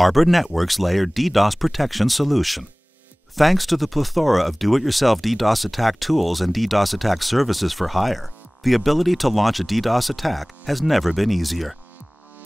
Arbor Networks layered DDoS protection solution. Thanks to the plethora of do-it-yourself DDoS attack tools and DDoS attack services for hire, the ability to launch a DDoS attack has never been easier.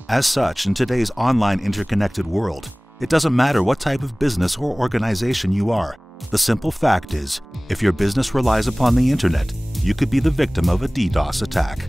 As such, in today's online interconnected world, it doesn't matter what type of business or organization you are. The simple fact is, if your business relies upon the internet, you could be the victim of a DDoS attack.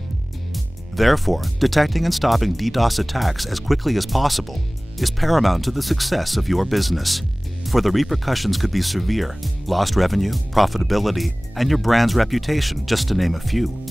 Therefore, detecting and stopping DDoS attacks as quickly as possible is paramount to the success of your business for the repercussions could be severe lost revenue, profitability, and your brand's reputation, just to name a few.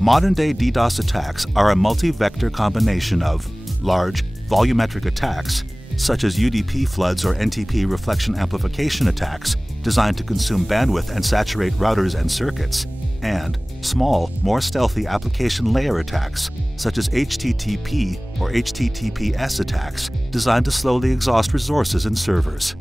Modern day DDoS attacks are a multi vector combination of large, volumetric attacks, such as UDP floods or NTP reflection amplification attacks designed to consume bandwidth and saturate routers and circuits, and small, more stealthy application layer attacks, such as HTTP or HTTPS attacks designed to slowly exhaust resources in servers.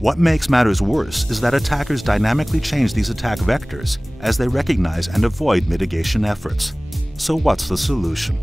What makes matters worse is that attackers dynamically change these attack vectors as they recognize and avoid mitigation efforts. So what's the solution?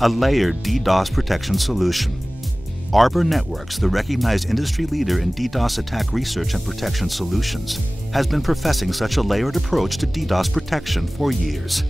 A layered DDoS protection solution. Arbor Networks, the recognized industry leader in DDoS attack research and protection solutions, has been professing such a layered approach to DDoS protection for years.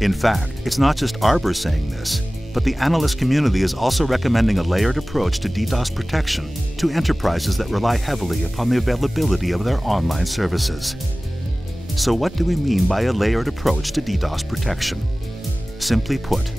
In fact, it's not just Arbor saying this, but the analyst community is also recommending a layered approach to DDoS protection to enterprises that rely heavily upon the availability of their online services. So what do we mean by a layered approach to DDoS protection? Simply put,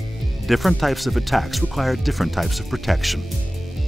different types of attacks require different types of protection.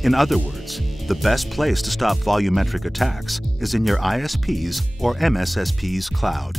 In other words, the best place to stop volumetric attacks is in your ISP's or MSSP's cloud.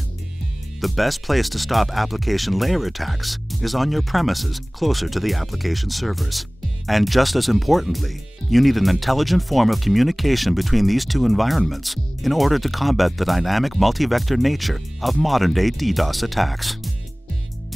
The best place to stop application layer attacks is on your premises closer to the application servers. And just as importantly, you need an intelligent form of communication between these two environments in order to combat the dynamic multi-vector nature of modern-day DDoS attacks.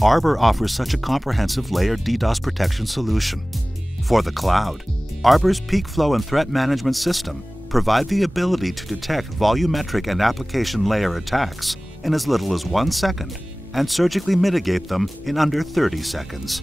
Arbor offers such a comprehensive layered DDoS protection solution. For the cloud, Arbor's Peakflow and threat management system provide the ability to detect volumetric and application layer attacks in as little as one second and surgically mitigate them in under 30 seconds.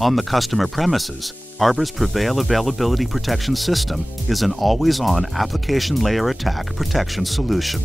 On the customer premises, Arbor's Pravail Availability Protection System is an always-on application layer attack protection solution.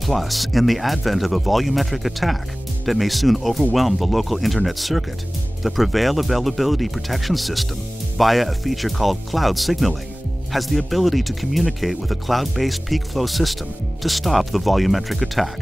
Plus, in the advent of a volumetric attack that may soon overwhelm the local internet circuit, the Pravail Availability Protection System, via a feature called Cloud Signaling, has the ability to communicate with a cloud-based Peakflow system to stop the volumetric attack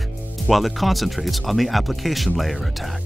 while it concentrates on the application layer attack.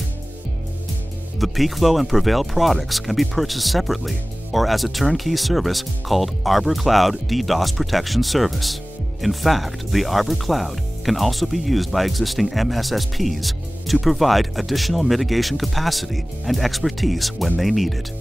The Peakflow and Pravail products can be purchased separately or as a turnkey service called Arbor Cloud DDoS Protection Service. In fact, the Arbor Cloud can also be used by existing MSSPs to provide additional mitigation capacity and expertise when they need it.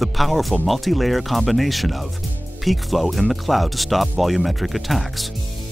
The powerful multi-layer combination of Peakflow in the cloud to stop volumetric attacks,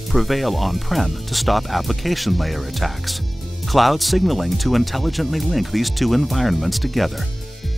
Pravail on-prem to stop application layer attacks. Cloud signaling to intelligently link these two environments together.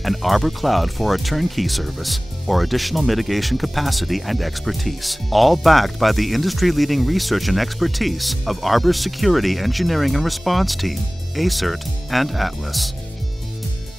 And Arbor Cloud for a turnkey service or additional mitigation capacity and expertise. All backed by the industry-leading research and expertise of Arbor's security engineering and response team, ASERT, and Atlas.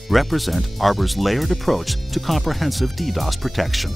Represent Arbor's layered approach to comprehensive DDoS protection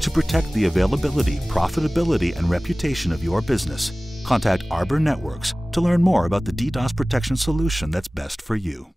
to protect the availability, profitability, and reputation of your business. Contact Arbor Networks to learn more about the DDoS protection solution that's best for you.